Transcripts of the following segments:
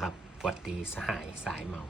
ครับวัดดีสหายสายเมา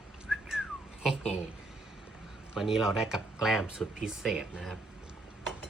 วันนี้เราได้กับแกล้มสุดพิเศษนะครับ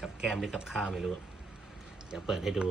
กับแก้มหรือกับข้าวไม่รู้ เดี๋ยวเปิดให้ดู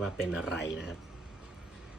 ว่าเป็นอะไรนะครับ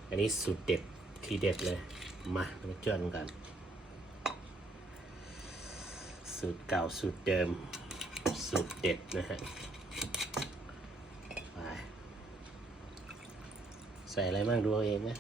อันนี้สูตรเด็ดทีเด็ดเลย มามาเจอนกัน สูตรเก่าสูตรเดิม สูตรเด็ดนะฮะใส่อะไรบ้างดูเอาเองนะ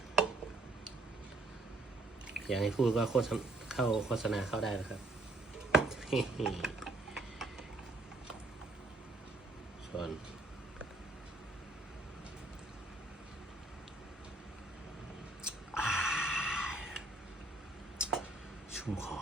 อยากให้พูดก็โฆษณาเข้าโฆษณาเข้าได้นะครับ ส่วนชุ่มคอ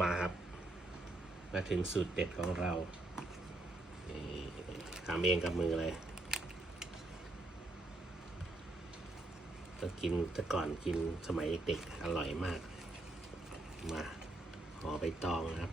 มาครับ มาถึงสูตรเด็ดของเราทำเองกับมือเลย ก็กินแต่ก่อนกินสมัยเด็กๆอร่อยมาก มาห่อใบตองนะครับ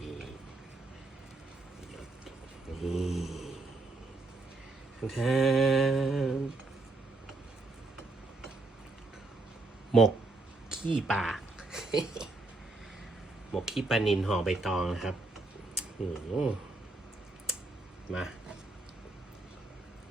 นี่นี่แทนหมกขี้ปลาหมกขี้ปลานินห่อใบตองนะครับอืมมา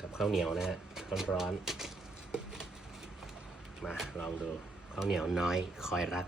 กับข้าวเหนียวนะฮะร้อนๆมาลองดูข้าวเหนียวน้อยคอยรัก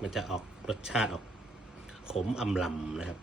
มันจะออกรสชาติออกขมอำลำนะครับ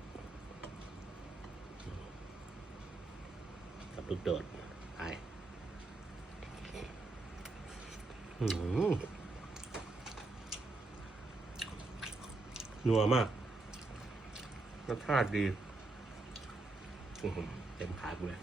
กับลูกโดดไปอืมนัวมากรสชาติดี เต็มขาดเลย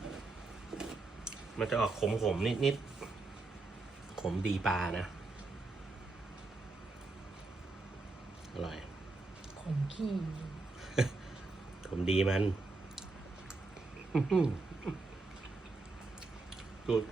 มันจะออกขมขมนิดนิดๆขมดีปลานะ อร่อย ขมขี้ขมดีมันอื้อหือดูด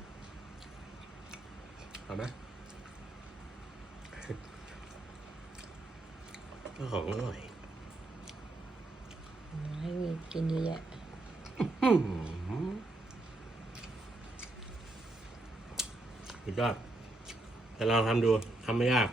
เอาไหมก็ของอร่อยให้มีกินเยอะแยะอื้อหือ สุดยอดแต่ลองทำดูทำไม่ยาก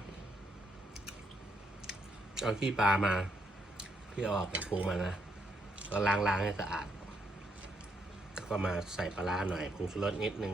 เอาขี้ปลามา ที่ออกจากพุงมานะ ก็ล้างล้างให้สะอาด แล้วก็มาใส่ปลาหน่อยผงชูรสนิดนึง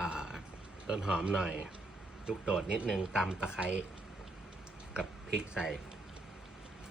อ่า ต้นหอมหน่อย ลูกโดดนิดนึงตำตะไคร้กับพริกใส่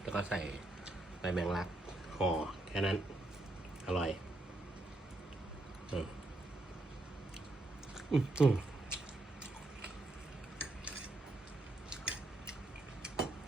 แล้วก็ใส่ใบแมงลักห่อ ค่นั้น อร่อยอืมอืม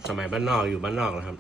สมัยบ้านนอกอยู่บ้านนอกนะครับ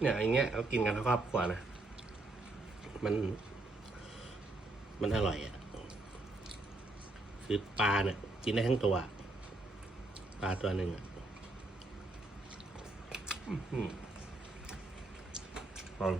เนี่ยอย่างเงี้ยเรากินกันทั้งครอบครัวนะ มัน มันอร่อยอะ คือปลาเนี่ยกินได้ทั้งตัว ปลาตัวหนึ่งอะ ฟัง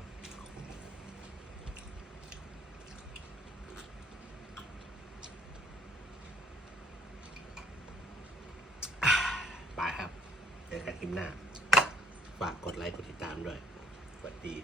ไปครับ เจอกันคลิปหน้า ฝากกดไลค์ กดติดตามด้วย สวัสดี